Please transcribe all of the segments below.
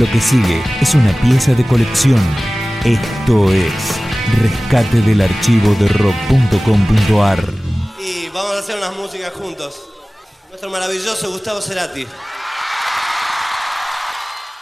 Lo que sigue es una pieza de colección. Esto es Rescate del archivo de rock.com.ar. Y vamos a hacer unas músicas juntos. Nuestro maravilloso Gustavo Cerati.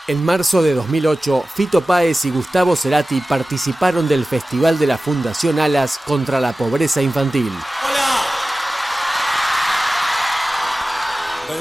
En marzo de 2008, Fito Páez y Gustavo Cerati participaron del Festival de la Fundación Alas contra la Pobreza Infantil. ¡Hola!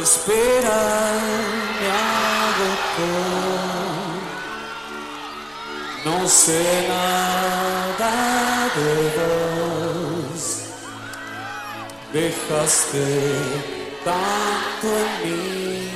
Espera, me agotó. Sé nada de vos. Dejaste tanto en mí.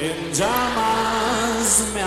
En llamas me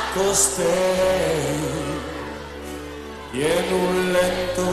acosté y en un lento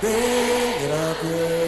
degradé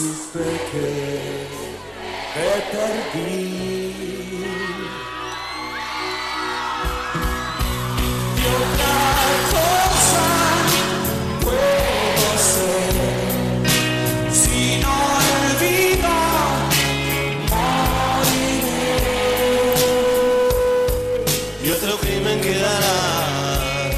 supe que me perdí.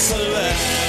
Sin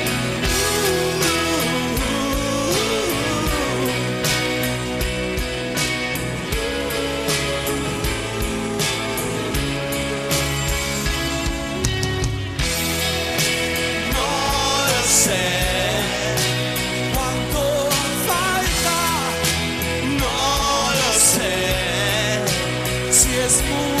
this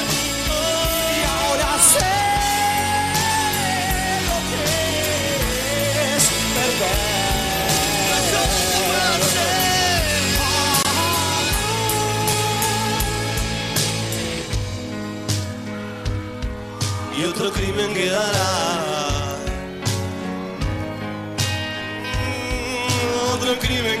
Crimen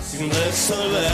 sin resolver.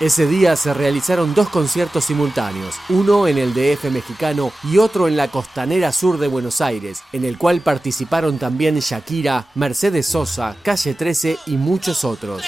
Ese día se realizaron dos conciertos simultáneos, uno en el DF mexicano y otro en la costanera sur de Buenos Aires, en el cual participaron también Shakira, Mercedes Sosa, Calle 13 y muchos otros.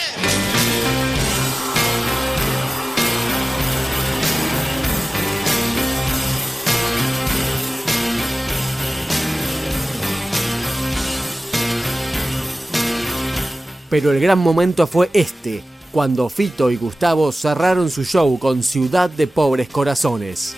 Pero el gran momento fue este, cuando Fito y Gustavo cerraron su show con Ciudad de Pobres Corazones.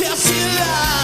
Sucia ciudad.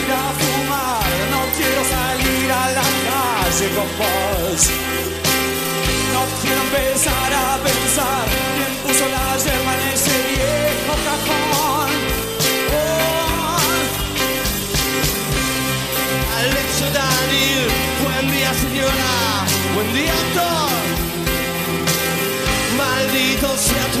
Maldito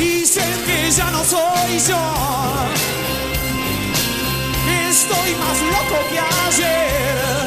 Dicen que ya no soy yo. Estoy más loco que ayer.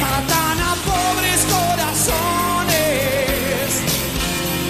Matan a pobres corazones.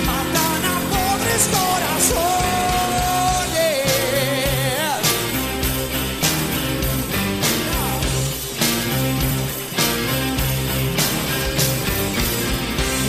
Matan a pobres corazones.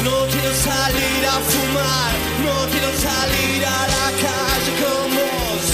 No quiero salir a fumar, no quiero salir a la calle con vos.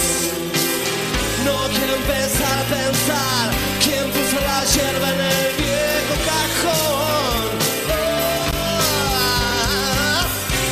No quiero empezar a pensar quién puso la yerba en el viejo cajón. Oh.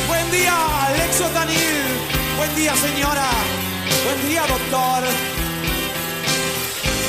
Buen día, Alexo Danil. Buen día, señora. Buen día, doctor.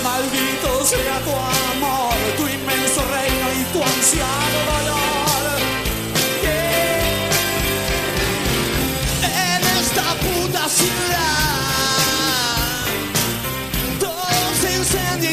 Maldito sea tu amor, tu inmenso reino y tu ansiado dolor.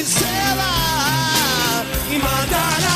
Incendia y se